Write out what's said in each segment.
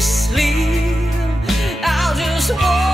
sleep, I'll just walk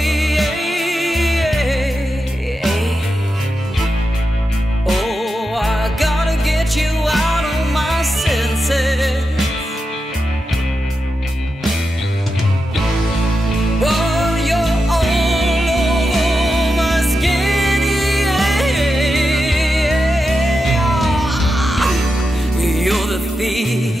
Thief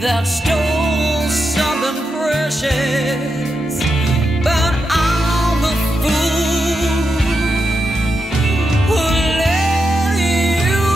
that stole something precious, but I'm the fool who let you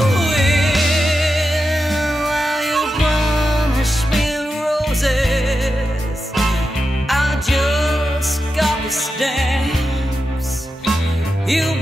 in. While you promised me roses. I just got the stamps. You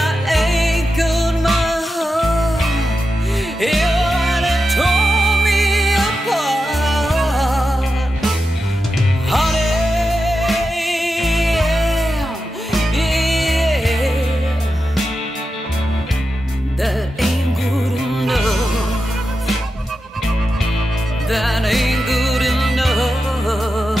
ain't good enough.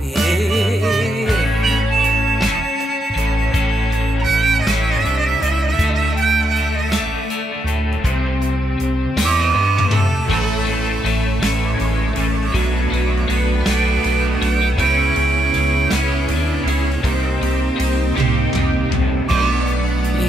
Yeah.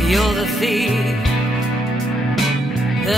You're the thief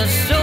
stole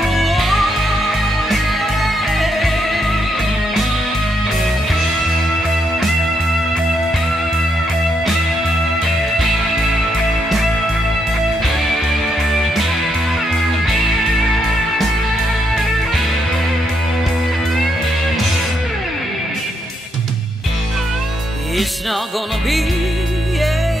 not gonna be yeah,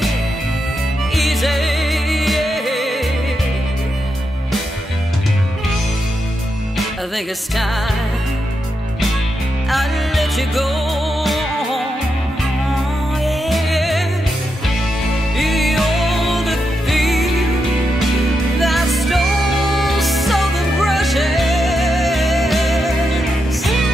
easy. I think it's time I let you go.